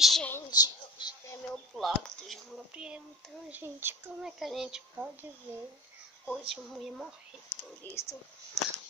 Gente. É meu blog dos Gabriel. Então, gente, como é que a gente pode ver? Hoje eu ia morrer por isso.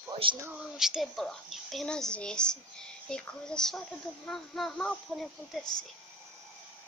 Hoje não vamos ter blog, apenas esse. E coisas fora do normal podem acontecer.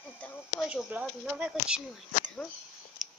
Então, hoje o blog não vai continuar. Então,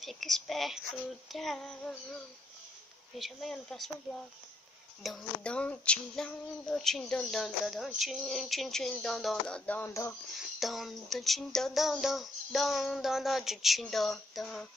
fique esperto. Tchau. Veja amanhã no próximo blog. Dom dom chin dong do chin dong dong dong dong chin chin chin dong dong dong dong dong dong dong chin dong dong dong dong dong dong chin chin dong dong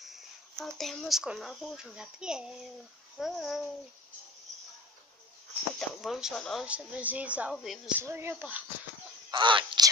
Voltemos com o novo Gabriel. Então, vamos falar sobre os vídeos ao vivo. Hoje, opa,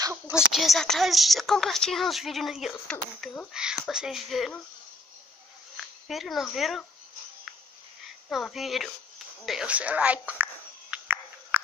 alguns dias atrás, eu compartilhei uns vídeos no YouTube. Então, vocês viram? Viram? Não viram? Não viram? dê o seu like.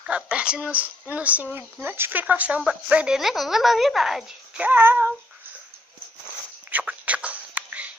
Aperte no, no sininho de notificação para perder nenhuma novidade. Tchau!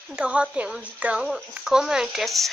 Então, temos então, comente essa.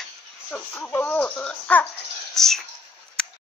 Vamos lá.